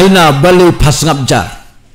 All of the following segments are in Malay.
China balai pasngap jar.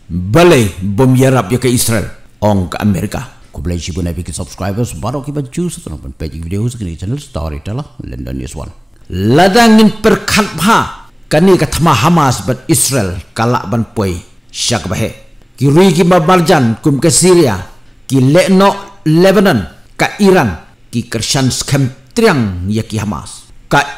Balai bom yarap ya ke Israel. Ong ke Amerika. Ku boleh cipu nabi ke subscribers baru kita jus atau nonton page video sekali channel Storyteller London News One. Ladangin perkat ha kani ka thama Hamas bat Israel kalak ban poi syak bahe. Kiri ki babarjan kum ke Syria ki lekno Lebanon ka Iran ki kershan skem triang ya ki Hamas. Ka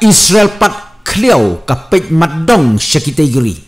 Israel pat kliau pej madong syakite giri.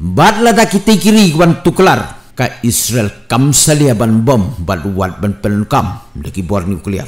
Bat lada kita kiri wan tuklar ka Israel kam salia ban bom bat wat ban pelukam lagi bor nuklear.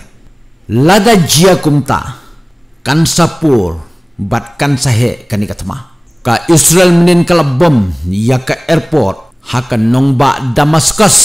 Lada jia kumta kan sapur bat kan sahe kani katma. Ka Israel menin kala bom ya ka airport hakan nongba Damascus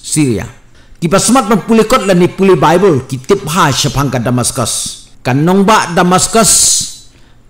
Syria. Kipa semat ban puli kot lani puli Bible kitip ha syapang ka Damascus. Kan nongba Damascus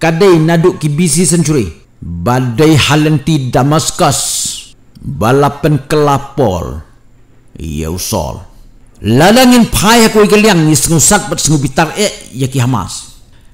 kadai naduk ki BC century badai halenti Damaskus balapan kelapol ia usol. Ladangin pai aku ikaliang ni sengusat bat sengubitar e yaki Hamas.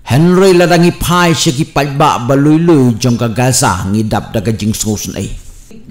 Henry ladangi pai syaki pajba balui-lui jong ka Gaza ngidap daga jing sengusun e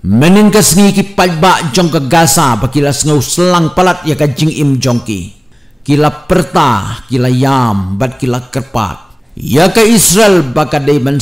menin ka sengi ki pajba jong ka Gaza bakila sengu selang palat ya ka jing im jong ki kila perta kila yam bat kila kerpat ya ka Israel bakadai man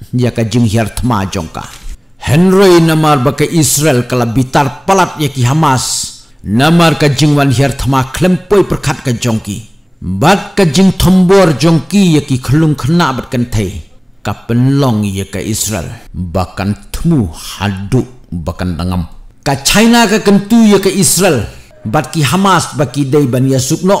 sangino ya ka jing hiar thma jongka henry namar ba ka israel kala bitar palat ya ki hamas. Namar ka jing wan hiar thma klempoi perkhat ka jongki bat ka jing thombor jongki ya ki khlung khna bat thai ka penlong ya ka israel. Bakan thmu hadu bakan dangam. Ka china ka kentu ya ka israel. Bat ki hamas ba ki dei ban ya sukno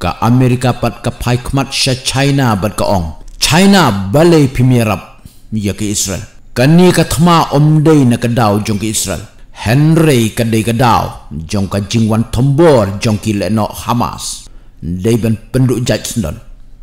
ka amerika pat ka phai khmat sha china bat ka ong. China balai pimirap ya ke Israel. Kani ka thma omdei na kadau jong ke Israel. Henry ka dei kadau jong ka jingwan tombor jong ki leno Hamas. Dei ben penduk jaj sendon.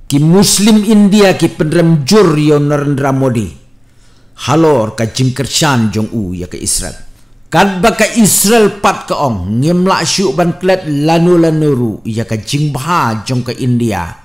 Ki Muslim India ki pendrem jur yo Narendra Modi. Halor ka jing kershan jong u ya ke Israel. Kad ba ka Israel pat ka ong ngimla syuk ban klet lanu lanuru ya ka jing bha jong ka India.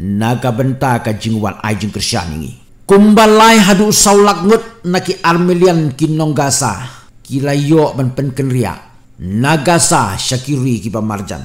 Naga benta ka jingwan ai jing kershan ini kumbalai hadu saulak ngut naki armelian kinong gasa kila yo ban pen kenria. Nagasa syakiri ki marjan.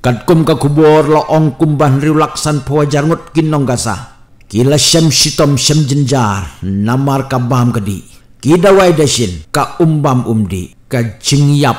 Kad kum ka kubor lo ong kumban riulaksan pawajar ngut kinong gasa kila syam shitom syam jenjar namar ka baham kadi kida wai dasin ka umbam umdi ka jingyap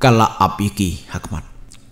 kala apiki hakmat.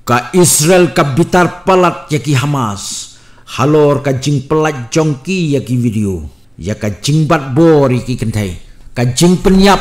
Ka Israel ka bitar palat yaki Hamas halor ka jing pelat jongki ya ki video. Ya ka jing bat bor ki kentai. Ka jing penyap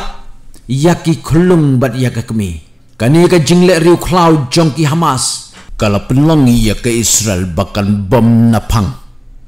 ya ki khulung bat ya ka kemi. Kani ka jing le riu cloud jongki hamas. Kala penlong ya ka israel bakan bom napang.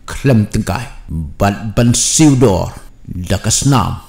Klem tengkai. Bat ban siudor dakasnam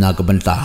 naga benta.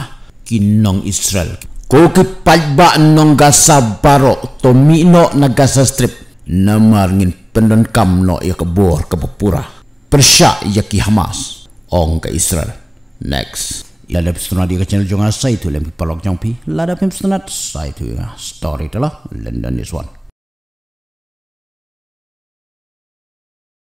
Kinong israel. Ko ki pajba nong gasa baro. To mino nagasa strip. Namar ngin pendan kam no ya kebor ke pura persya ya ki hamas. Ong ke israel. Next. Ya lebih setengah di channel jonga sai tu lebih palok jangpi lada pim setengah sai tu ya. Story telah london is one